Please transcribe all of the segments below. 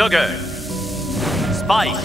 sugar, spice,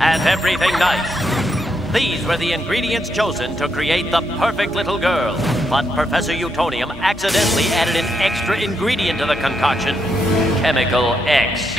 and everything nice. These were the ingredients chosen to create the perfect little girl. But Professor Utonium accidentally added an extra ingredient to the concoction Chemical X.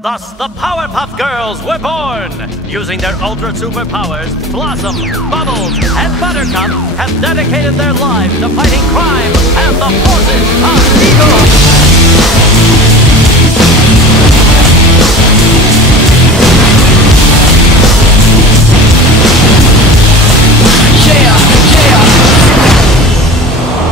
Thus, the Powerpuff Girls were born! Using their ultra superpowers, Blossom, Bubbles, and Buttercup have dedicated their lives to fighting crime and the forces!